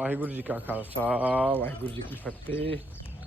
ਵਾਹਿਗੁਰੂ ਜੀ ਕਾ ਖਾਲਸਾ, ਵਾਹਿਗੁਰੂ ਜੀ ਕੀ ਫਤਿਹ।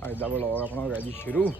ਅੱਜ ਦਾ ਵਲੌਗ ਆਪਣਾ ਹੋ ਗਿਆ ਜੀ ਸ਼ੁਰੂ।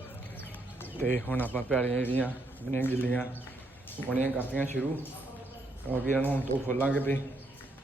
ਤੇ ਹੁਣ ਆਪਾਂ ਪਿਆਲੀਆਂ ਜਿਹੜੀਆਂ ਬਣੀਆਂ ਗਿੱਲੀਆਂ, ਬਣੀਆਂ ਕਰਤੀਆਂ ਸ਼ੁਰੂ। ਕਿਉਂਕਿ ਇਹਨਾਂ ਨੂੰ ਹੁਣ ਤੋਂ ਖੋਲਾਂਗੇ ਤੇ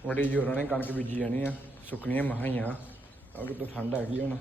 ਬੜੀ ਜ਼ੋਰਾਂ ਨੇ ਕਣਕ ਬੀਜੀ ਜਾਣੀ ਆ, ਸੁੱਕਣੀਆਂ ਮਹਾਈਆਂ। ਕਿਉਂਕਿ ਤੋਂ ਠੰਡ ਆ ਗਈ ਹੁਣ।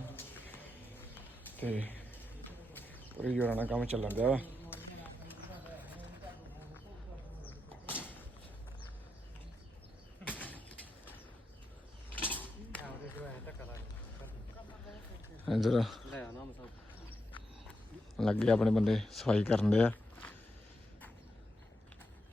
ਤੇ ਪੂਰੇ ਜ਼ੋਰਾਂ ਨਾਲ ਕੰਮ ਚੱਲਣ ਦਿਆ ਵਾ। ਇੱਧਰ ਲੱਗੇ ਆਪਣੇ ਬੰਦੇ, ਸਫ਼ਾਈ ਕਰਨ ਦੇ ਆ।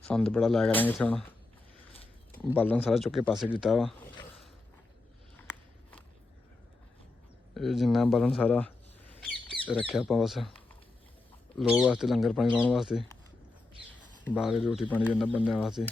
ਸੰਦ ਬੜਾ ਲੈ ਕਰਾਂਗੇ ਇੱਥੇ ਹੁਣ। ਬਾਲਣ ਸਾਰਾ ਚੁੱਕ ਕੇ ਪਾਸੇ ਕੀਤਾ ਵਾ। ਇਹ ਜਿੰਨਾ ਬਾਲਣ ਸਾਰਾ ਰੱਖਿਆ ਆਪਾਂ ਬਸ। ਲੋ ਵਾਸਤੇ, ਲੰਗਰ ਪਾਣੀ ਲਾਉਣ ਵਾਸਤੇ। ਬਾਹਰ ਰੋਟੀ ਪਾਣੀ ਜਾਂਦਾ ਬੰਦਿਆਂ ਵਾਸਤੇ।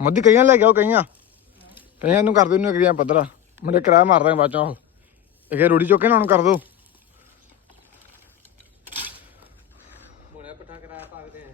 ਮੱਦੀ ਕਈਆਂ ਲੈ ਕੇ ਆਓ ਕਈਆਂ। ਕਈਆਂ ਨੂੰ ਕਰ ਦਿਓ ਇਹਨੂੰ ਕਈਆਂ ਪੱਧਰਾ। ਮੁੰਡੇ ਕਿਰਾਇਆ ਮਾਰ ਦਾਂਗੇ ਬਾਅਦ ਚੋਂ ਉਹ ਇਹ ਰੋੜੀ ਚੁੱਕ ਕੇ ਨਾ ਉਹਨੂੰ ਕਰ ਦਿਓ। ਮੁੰਡਾ ਪੱਠਾ ਕਰਾਇਆ ਪਾਗਦੇ ਆ।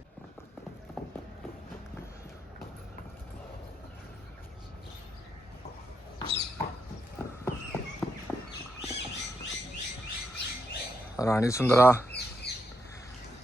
ਰਾਣੀ ਸੁੰਦਰਾ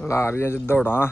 ਲਾ ਰਹੀ ਅੱਜ ਦੌੜਾਂ।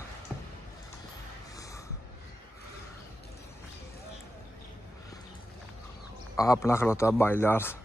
ਆ ਆਪਣਾ ਖਲੋਤਾ ਬਾਈਲਾਰਸ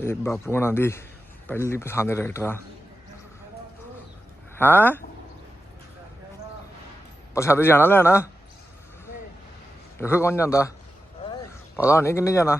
ਇਹ ਬਾਪੂ ਹੁਣਾਂ ਦੀ ਪਹਿਲੀ ਪਸੰਦ ਟਰੈਕਟਰ ਆ। ਹਾਂ? ਪ੍ਰਸ਼ਾਦੇ ਜਾਣਾ ਲੈਣਾ? ਦੇਖੋ ਕੌਣ ਜਾਂਦਾ। ਪਤਾ ਨਹੀਂ ਕਿੰਨੇ ਜਾਣਾ।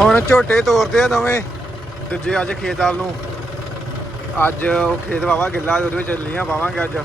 ਹੁਣ ਝੋਟੇ ਤੋਰਦੇ ਆ ਦੋਵੇਂ। ਦੂਜੇ ਅੱਜ ਖੇਤ ਵਾਲ ਨੂੰ। ਅੱਜ ਉਹ ਖੇਤ ਵਾਵਾ ਗਿੱਲਾ ਉਹਦੇ ਵਿੱਚ ਲੀਆਂ ਪਾਵਾਂਗੇ ਅੱਜ।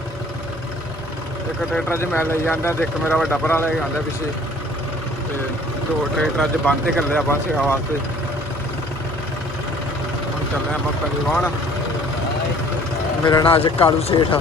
ਇੱਕ ਟਰੈਕਟਰ 'ਚ ਮੈਂ ਲਈ ਜਾਂਦਾ, ਤੇ ਇੱਕ ਮੇਰਾ ਵੱਡਾ ਭਰਾ ਲੈ ਕੇ ਆਂਦਾ ਪਿੱਛੇ। ਤੇ ਦੋ ਟਰੈਕਟਰ ਅੱਜ ਬੰਦ ਤੇ ਕੱਲੇ ਆਪਾਂ ਸੇਵਾ ਵਾਸਤੇ। ਹੁਣ ਚੱਲੇ ਆਪਾਂ ਪਹਿਲਵਾਨ ਮੇਰਾ ਨਾਮ ਅੱਜ ਕਾਲੂ ਸੇਠ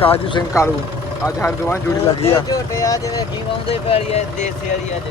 ਕਾਜੂ ਸਿੰਘ ਕਾਲੂ। ਅੱਜ ਹਰ ਦੁਕਾਨ ਜੁੜੀ ਲੱਗੀ ਆ। ਝੋਟੇ ਆ ਜਿਵੇਂ ਕੀ ਵਾਉਂਦੇ ਪੈੜੀ ਆ ਦੇਸੀ ਵਾਲੀ ਅੱਜ।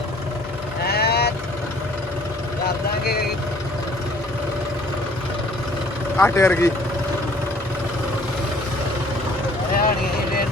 ਐ ਕਰ ਦਾਂਗੇ। ਆਟੇ ਵਰਗੀ ਦੀ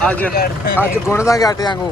ਅੱਜ ਅੱਜ ਗੁਣ ਦਾਂਗੇ ਆਟੇ ਵਾਂਗੂ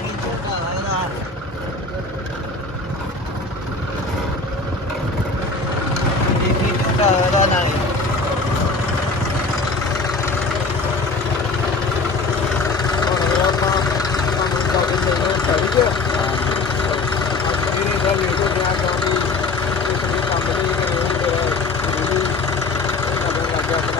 ਕੀ ਝੋਟਾ ਇਹਦਾ ਇਹ ਕੀ ਝੋਟਾ ਇਹਦਾ ਨਾਲੇ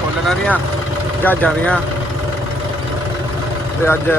ਫੁੱਲਾਂ ਦੀਆਂ ਜਹਾਜ਼ਾਂ ਦੀਆਂ ਤੇ ਅੱਜ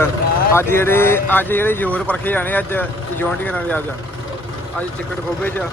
ਅੱਜ ਜਿਹੜੇ ਅੱਜ ਜਿਹੜੇ ਜ਼ੋਰ ਪਰਖੇ ਜਾਣੇ, ਅੱਜ ਜੌਂਟੀਆਂ ਨਾਲ ਅੱਜ। ਅੱਜ ਚਿੱਕੜ ਖੋਬੇ ਚ।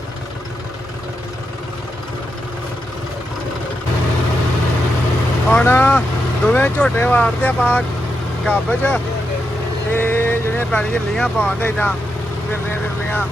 ਹੁਣ ਦੋਵੇਂ ਝੋਟੇ ਵਾਰਦੇ ਆਪਾਂ ਕੱਬ ਚ ਤੇ ਜਿਹੜੀਆਂ ਪੈਣੀ ਲੀਆਂ ਪਾਉਂਦੇ ਇਦਾਂ ਫਿਰਨੀਆਂ ਫਿਰਨੀਆਂ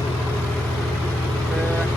ਤੇ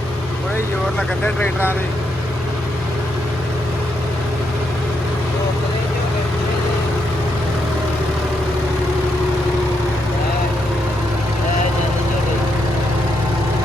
ਬੜੇ ਜ਼ੋਰ ਲੱਗਦੇ ਟਰੈਕਟਰਾਂ ਦੇ।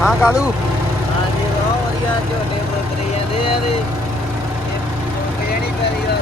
ਹਾਂ ਕਾਲੂ ਹਾਂਜੀ ਬਹੁਤ ਵਧੀਆ ਝੋਟੇ ਮੁੱਕਦੇ ਜਾਂਦੇ ਆ ਤੇ ਇਹ ਮੁੱਕ ਜਾਣੀ ਪੈਰੀ ਦਾ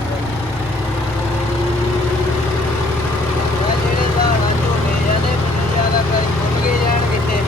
ਆ ਜਿਹੜੇ ਬਾਣਾ ਝੋਟੇ ਜਾਂਦੇ ਦੁਨੀਆ ਦਾ ਕੋਈ ਮੁੱਕ ਕੇ ਜਾਣ ਕਿਤੇ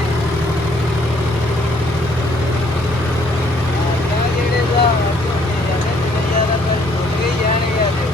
ਆ ਜਿਹੜੇ ਬਾਣਾ ਝੋਟੇ ਜਾਂਦੇ ਦੁਨੀਆ ਦਾ ਕੋਈ ਮੁੱਕ ਕੇ ਜਾਣਗੇ ਤੇ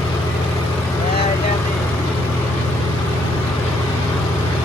ਆ ਜਾਂਦੇ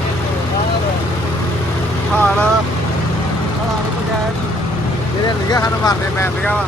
ਇਹ ਤੋਂ ਬਾਅਦ ਹਾਲ ਹਾਲਾਂ ਨੂੰ ਬਜਾਏ ਜਿਹੜੇ ਲਿਆ ਸਾਨੂੰ ਮਾਰਨੇ ਪੈਂਦੀਆਂ ਵਾ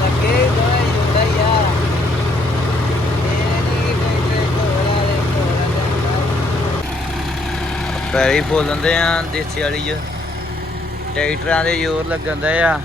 ਲੱਗੇ ਦੋਏ ਹੁੰਦਾ ਹੀ ਆ ਇਹ ਨਹੀਂ ਕੋਈ ਕੋਈ ਘੋੜਾ ਦੇ ਘੋੜਾ ਦੇ ਪੈਰੀ ਬੋਲਦੇ ਆ, ਦੇਸੀ ਵਾਲੀ ਚ। ਟਰੈਕਟਰਾਂ ਦੇ ਜ਼ੋਰ ਲੱਗਣ ਦਾ ਆ।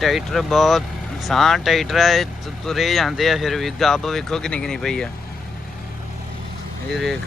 ਟਰੈਕਟਰ ਬਹੁਤ ਆਸਾਨ ਟਰੈਕਟਰ ਹੈ ਤੁਰੇ ਜਾਂਦੇ ਆ ਫਿਰ ਵੀ ਗੱਬ ਵੇਖੋ ਕਿੰਨੀ ਕਿੰਨੀ ਪਈ ਆ। ਇਹ ਦੇਖ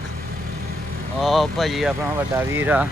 ਆ ਭਾਜੀ ਆਪਣਾ ਵੱਡਾ ਵੀਰ ਆ,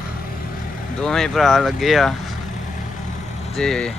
ਦੋਵੇਂ ਭਰਾ ਲੱਗੇ ਆ। ਤੇ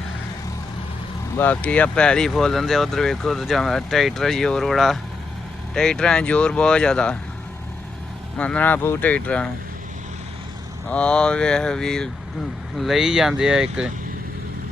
ਬਾਕੀ ਆ ਪੈਲੀ ਫੁੱਲ ਦਿੰਦੇ, ਉਧਰ ਵੇਖੋ ਤੇ ਟਰੈਕਟਰ ਜ਼ੋਰ ਬੜਾ। ਟਰੈਕਟਰਾਂ ਜ਼ੋਰ ਬਹੁਤ ਜ਼ਿਆਦਾ। ਮੰਨਣਾ ਪਊ ਟਰੈਕਟਰਾਂ ਨੂੰ। ਆ ਵੇਖ ਵੀਰ, ਲਈ ਜਾਂਦੇ ਆ ਇੱਕ।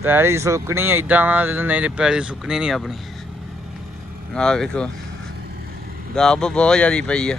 ਪੈਲੀ ਸੁੱਕਣੀ ਏਦਾਂ ਵਾ ਤੇ ਨਹੀਂ ਤੇ ਪੈਲੀ ਸੁੱਕਣੀ ਨਹੀਂ ਆਪਣੀ। ਆ ਵੇਖੋ ਗੱਬ ਬਹੁਤ ਜ਼ਿਆਦੀ ਪਈ ਆ।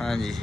ਹਾਂਜੀ।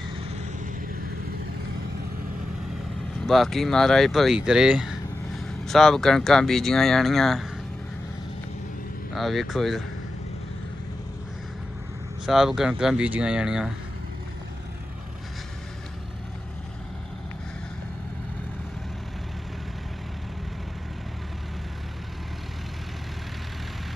ਬਾਕੀ ਮਹਾਰਾਜ ਭਲੀ ਕਰੇ, ਸਭ ਕਣਕਾਂ ਬੀਜੀਆਂ ਜਾਣੀਆਂ। ਆ ਵੇਖੋ ਇਹ ਸਭ ਕਣਕਾਂ ਬੀਜੀਆਂ ਜਾਣੀਆਂ।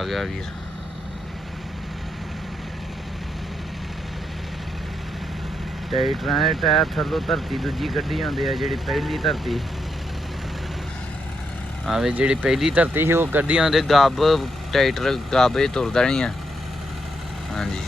ਆ ਗਿਆ ਵੀਰ। ਟਰੈਕਟਰਾਂ ਦੇ ਟਾਇਰ ਥੱਲੋਂ ਧਰਤੀ ਦੂਜੀ ਕੱਢੀ ਹੁੰਦੀ ਆ, ਜਿਹੜੀ ਪਹਿਲੀ ਧਰਤੀ। ਆਵੇ ਜਿਹੜੀ ਪਹਿਲੀ ਧਰਤੀ ਸੀ, ਉਹ ਕੱਢੀ ਹੁੰਦੇ ਗੱਬ ਟਰੈਕਟਰ ਗੱਬੇ ਤੁਰਦਾ ਨਹੀਂ ਆ। ਹਾਂਜੀ।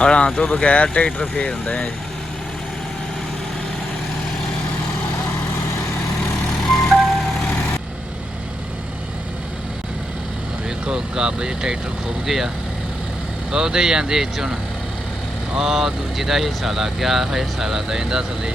ਹਲਾਂ ਤੋਂ ਬਗੈਰ ਟਰੈਕਟਰ ਫੇਰ ਹੁੰਦਾ ਹੈ ਵੇਖੋ ਗੱਬ ਟਰੈਕਟਰ ਖੁੱਭ ਗਿਆ ਬਹੁਤੇ ਜਾਂਦੇ ਇਹ ਹੁਣ। ਆ ਦੂਜੇ ਦਾ ਹਿੱਸਾ ਲੱਗ ਗਿਆ ਹਿੱਸਾ ਲੱਗਦਾ ਇਹਦਾ ਥੱਲੇ।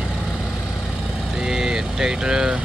ਤੇ ਟਰੈਕਟਰ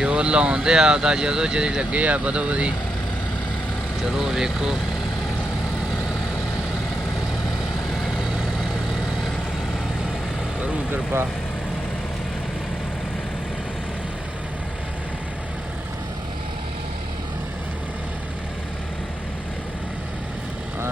ਜੋ ਲਾਉਂਦੇ ਆਪਦਾ, ਜਦੋਂ ਜਿਹੜੀ ਲੱਗੇ ਆ ਬਦੋ ਬਦੀ। ਚਲੋ ਵੇਖੋ। ਕਰੂ ਕਿਰਪਾ।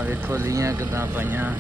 ਆ ਵੇਖੋ ਲੀਆਂ ਕਿਦਾਂ ਪਾਈਆਂ।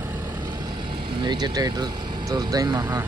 ਵਿੱਚ ਟਰੈਕਟਰ ਤੁਰਦਾ ਹੀ ਮਹਾ।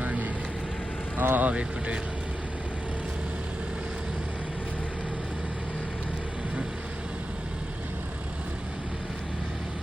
ਹਾਂਜੀ। ਆ ਵੇਖੋ ਟਰੈਕਟਰ।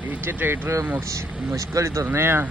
ਇਹ 'ਚ ਟਰੈਕਟਰ ਮੁਸ਼- ਮੁਸ਼ਕਲ ਹੀ ਤੁਰਨੇ ਆ।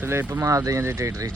ਸਲਿੱਪ ਮਾਰਦੇ ਜਾਂਦੇ ਟਰੈਕਟਰ 'ਚ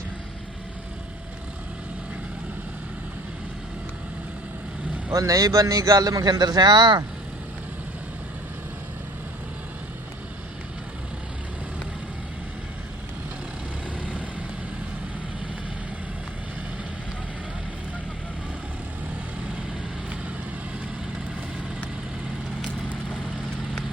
ਉਹ ਨਹੀਂ ਬੰਨੀ ਗੱਲ ਮਖਿੰਦਰ ਸਿਆ।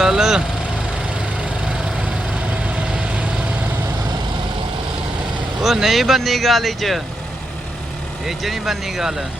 ਗੱਲ। ਉਹ ਨਹੀਂ ਬੰਨੀ ਗੱਲ ਇਹ ਚ। ਇਹ ਚ ਨਹੀਂ ਬੰਨੀ ਗੱਲ।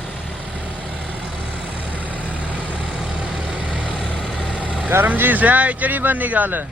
ਕਰਮਜੀਤ ਸਿੰਘ ਇਹ ਚ ਨਹੀਂ ਬੰਨੀ ਗੱਲ।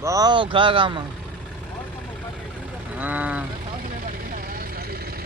ਬਹੁਤ ਔਖਾ ਕੰਮ। ਹਾਂ।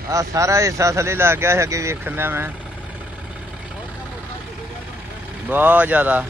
ਆ ਸਾਰਾ ਹਿੱਸਾ ਥੱਲੇ ਲੱਗ ਗਿਆ ਸੀ, ਅੱਗੇ ਵੇਖਣ ਦਾ ਮੈਂ। ਬਹੁਤ ਜ਼ਿਆਦਾ।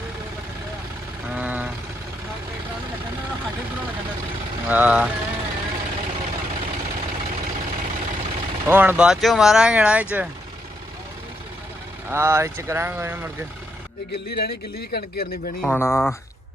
ਹਾਂ। ਹਾਂ। ਹੁਣ ਬਾਅਦ ਚੋਂ ਮਾਰਾਂਗੇ ਨਾ ਇਹ ਚ। ਆ ਇਹ ਚ ਕਰਾਂਗੇ ਮੁੜ ਕੇ। ਇਹ ਗਿੱਲੀ ਰਹਿਣੀ ਗਿੱਲੀ ਕਣਕ ਕਰਨੀ ਪੈਣੀ ਹੁਣ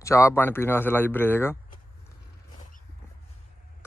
ਚਾਹ ਪਾਣੀ ਪੀਣ ਵਾਸਤੇ ਲਾਈ ਬ੍ਰੇਕ।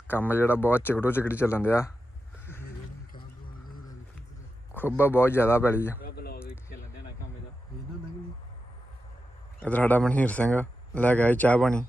ਕੰਮ ਜਿਹੜਾ ਬਹੁਤ ਚਿਕੜੋ ਚਿਕੜੀ ਚੱਲਣ ਦਿਆ। ਖੁੱਬਾ ਬਹੁਤ ਜ਼ਿਆਦਾ ਪੈਲੀ ਆ। ਇਧਰ ਸਾਡਾ ਮਨਹੀਰ ਸਿੰਘ ਲੈ ਗਿਆ ਚਾਹ ਪਾਣੀ।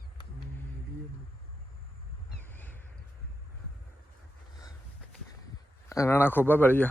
ਇਹਨਾਂ ਨਾਲ ਖੋਬਾ ਪੈਲੀ ਆ।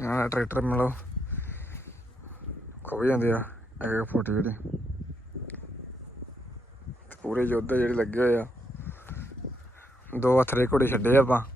ਇਹਨਾਂ ਨਾਲ ਟਰੈਕਟਰ ਮਿਲੋ। ਖੋਬ ਜਾਂਦੇ ਆ, ਇੱਕ ਇੱਕ ਫੁੱਟ ਜਿਹੜੀ। ਪੂਰੇ ਯੋਧੇ ਜਿਹੜੇ ਲੱਗੇ ਹੋਏ ਆ। ਦੋ ਹੱਥਰੇ ਘੋੜੇ ਛੱਡੇ ਆਪਾਂ।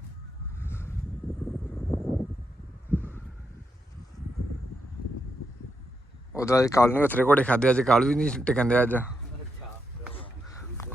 ਉਧਰ ਅੱਜ ਕਾਲ ਨੂੰ ਵੀ ਘੋੜੇ ਖਾਦੇ ਅੱਜ ਕਾਲੂ ਵੀ ਨਹੀਂ ਟਿਕਣ ਅੱਜ।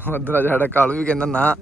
ਉਧਰ ਅੱਜ ਸਾਡਾ ਕਾਲ ਵੀ ਕਹਿੰਦਾ ਨਾ।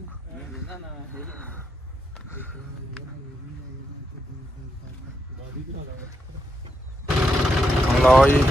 ਲਓ ਜੀ,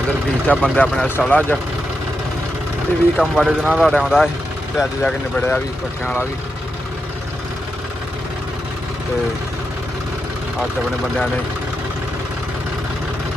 ਇਧਰ ਬੀਚ ਬੰਦੇ ਆਪਣੇ ਹਸਪਤਾਲ ਅੱਜ। ਇਹ ਵੀ ਕੰਮ ਵਾਲੇ ਦਿਨਾਂ ਦਾ ਆਉਂਦਾ ਹੈ ਤੇ ਅੱਜ ਜਾ ਕੇ ਨਿਬੜਿਆ ਵੀ, ਪੱਕਿਆਂ ਵਾਲਾ ਵੀ। ਤੇ ਅੱਜ ਆਪਣੇ ਬੰਦਿਆਂ ਨੇ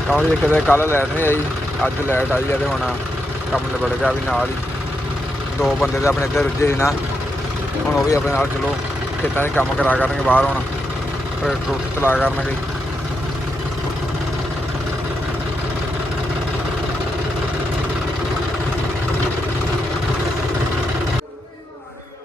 ਕਾਹਲੀ ਕਿਤੇ ਕੱਲ ਲਾਈਟ ਨਹੀਂ ਆਈ, ਅੱਜ ਲਾਈਟ ਆਈ ਆ ਤੇ ਹੁਣ ਕੰਮ ਨਿਬੜ ਗਿਆ ਵੀ ਨਾਲ ਹੀ। ਦੋ ਬੰਦੇ ਦੇ ਆਪਣੇ ਇੱਧਰ ਰੁੱਝੇ ਸੀ ਨਾ ਹੁਣ ਉਹ ਵੀ ਆਪਣੇ ਨਾਲ ਚਲੋ, ਖੇਤਾਂ 'ਚ ਕੰਮ ਕਰਾ ਕਰਨਗੇ ਬਾਹਰ ਹੁਣ ਟਰੈਕਟਰ ਟਰੁੱਟ ਚਲਾ ਕਰਨਗੇ।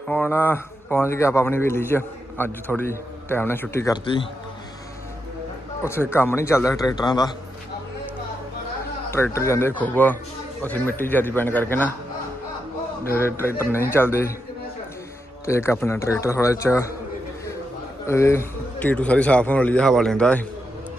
ਹੁਣ ਪਹੁੰਚ ਗਿਆ ਆਪਾਂ ਆਪਣੀ ਹਵੇਲੀ 'ਚ, ਅੱਜ ਥੋੜੀ ਟਾਈਮ ਨਾਲ ਛੁੱਟੀ ਕਰਤੀ। ਉੱਥੇ ਕੰਮ ਨਹੀਂ ਚੱਲਦਾ ਟਰੈਕਟਰਾਂ ਦਾ। ਟਰੈਕਟਰ ਜਾਂਦੇ ਖੂਬ ਉੱਥੇ ਮਿੱਟੀ ਜ਼ਿਆਦਾ ਪੈਣ ਕਰਕੇ ਨਾ, ਜਿਹੜੇ ਟਰੈਕਟਰ ਨਹੀਂ ਚੱਲਦੇ, ਤੇ ਇੱਕ ਆਪਣਾ ਟਰੈਕਟਰ ਥੋੜਾ ਚ ਇਹ ਟੀਟੂ ਸਾਰੀ ਸਾਫ਼ ਹੋਣ ਵਾਲੀ ਹਵਾ ਲੈਂਦਾ ਹੈ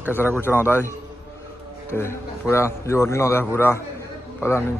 ਕਚਰਾ ਕੁਚਰਾ ਆਉਂਦਾ ਹੈ ਤੇ ਪੂਰਾ ਜ਼ੋਰ ਨਹੀਂ ਲਾਉਂਦਾ ਪੂਰਾ, ਪਤਾ ਨਹੀਂ,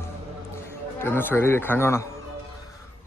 ਤੇ ਇਹਨੂੰ ਸਵੇਰੇ ਹੀ ਵੇਖਾਂਗੇ ਹੁਣ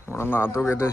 ਹੁਣ ਨਾ ਧੋ ਕੇ ਤੇ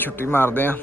ਛੁੱਟੀ ਮਾਰਦੇ ਆ,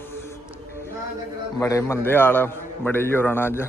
ਬੜੇ ਮੰਦੇ ਹਾਲ ਬੜੇ ਜ਼ੋਰਾਂ ਨਾਲ ਅੱਜ।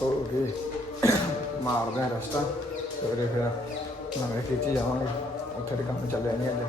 ਧੋ ਕੇ ਮਾਰਦੇ ਆ ਰਸਤਾ। ਸਵੇਰੇ ਫਿਰ ਨਵੇਂ ਖੇਤੀ ਜਾਵਾਂਗੇ। ਉੱਥੇ ਤੇ ਕੰਮ ਚੱਲਿਆ ਨਹੀਂ ਅੱਜ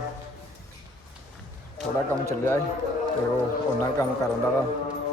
ਥੋੜਾ ਕੰਮ ਚੱਲਿਆ ਹੈ ਤੇ ਉਹ ਉਹਨਾਂ ਕੰਮ ਕਰਨ ਦਾ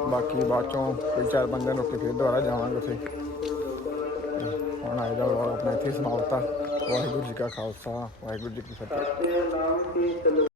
ਬਾਕੀ ਬਾਅਦ ਚੋਂ ਕੋਈ ਚਾਰ ਪੰਜ ਦਿਨ ਰੁਕ ਕੇ ਫਿਰ ਦੁਬਾਰਾ ਜਾਵਾਂਗੇ ਉੱਥੇ। ਹੁਣ ਆਏ ਦਾ ਵਲੌਗ ਆਪਣਾ ਇੱਥੇ ਸਮਾਪਤਾ ਵਾਹਿਗੁਰੂ ਜੀ ਕਾ ਖਾਲਸਾ, ਵਾਹਿਗੁਰੂ ਜੀ ਕੀ ਫਤਿਹ।